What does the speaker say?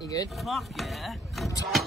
You good. Fuck yeah.